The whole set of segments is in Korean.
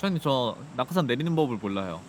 사장님 저 낙하산 내리는 법을 몰라요.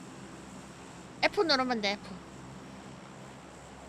F 누르면 돼 F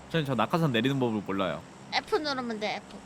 사장님 저 낙하산 내리는 법을 몰라요. F 누르면 돼 F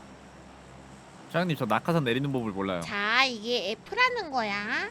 사장님 저 낙하산 내리는 법을 몰라요. 자 이게 F라는 거야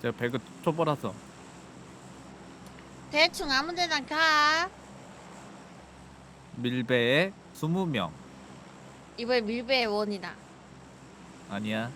제가 배그 초보라서. 대충 아무 데나 가 밀배에 20명. 이번에 밀배의 원이다 아니야.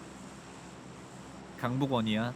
강북원이야.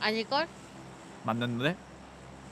아닐걸? 맞는데?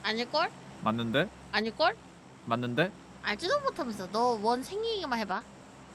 아닐걸? 맞는데? 아닐걸? 맞는데? 알지도 못하면서 너 원 생기기만 해봐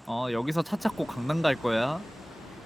어 여기서 차 찾고 강남 갈 거야.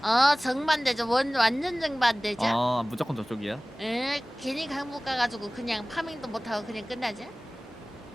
어 정반대죠 원 완전 정반대죠 아 무조건 저쪽이야? 에 괜히 강북 가가지고 그냥 파밍도 못하고 그냥 끝나지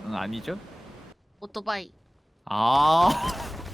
응 아니죠? 오토바이 아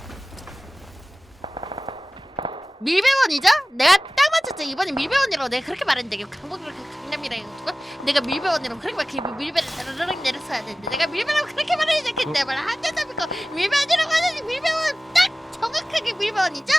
밀배원이죠? 내가 딱 맞췄죠 이번에 밀배원이라고 내가 그렇게 말했는데 강북이랑 강남이랑 해가지고 내가 밀배원이라고 그렇게 막 이렇게 밀배를 따르르륵 내렸어야 되는데 내가 밀배라고 그렇게 말하지 않겠대 말 한 대도 믿고 밀배원이라고 하더니 밀배원 딱 정확하게 밀배원이죠?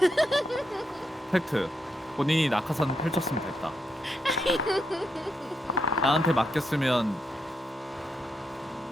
팩트. 본인이 낙하산 펼쳤으면 됐다. 나한테 맡겼으면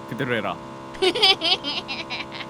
그대로 해라.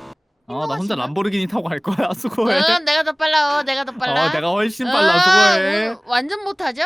아나 혼자 람보르기니 타고 갈 거야. 수고해. 응 내가 더 빨라 어, 내가 더 빨라 어 내가 훨씬 빨라. 아, 수고해. 뭐, 완전 못하죠?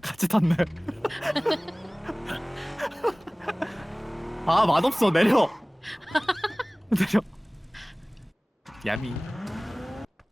같이 탔네. 아 맛없어 내려. 내려. 야미.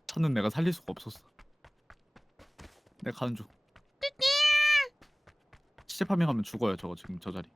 차는 내가 살릴 수가 없었어. 내가 가는 중. 시체 파밍하면 죽어요 저거 지금 저 자리.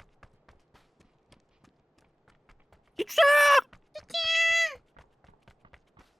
이추!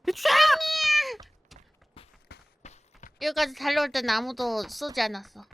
이추! 여기까지 달려올 땐 아무도 쏘지 않았어